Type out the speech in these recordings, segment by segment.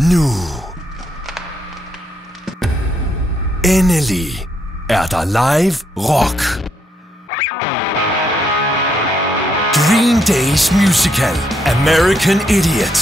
nu. Endelig er der live rock. Green Days musical American Idiot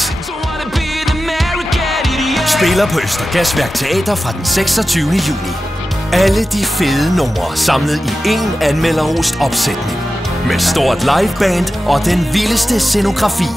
spiller på Østergasværk Teater fra den 26. juni. Alle de fede numre samlet i én anmelderost opsætning. Med stort liveband og den vildeste scenografi.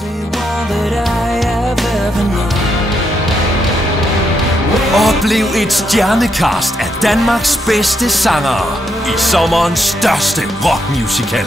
Oplev et stjernekast af Danmarks bedste sangere i sommerens største rockmusical.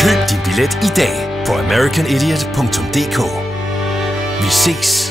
Køb din billet i dag på americanidiot.dk. Vi ses